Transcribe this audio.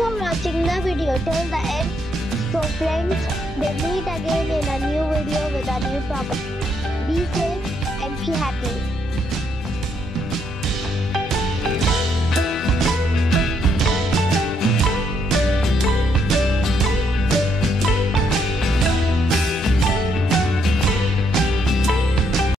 for watching the video till the end. So friends, we meet again in a new video with a new property. Be safe and be happy.